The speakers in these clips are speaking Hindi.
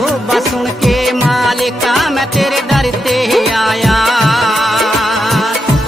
सोबा सुन के मालिका, मैं तेरे दर ते आया।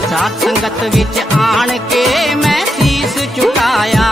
सात संगत विच आन के मैं शीस चुकाया।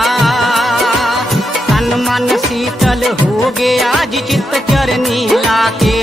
तन मन शीतल हो गया जी चित चरनी लाके।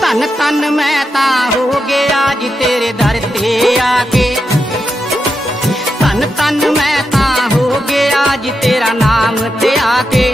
तन तन मैं ता हो गया जी तेरे दर ते आके। तन तन मैं ता हो गया जी तेरा नाम ते आके।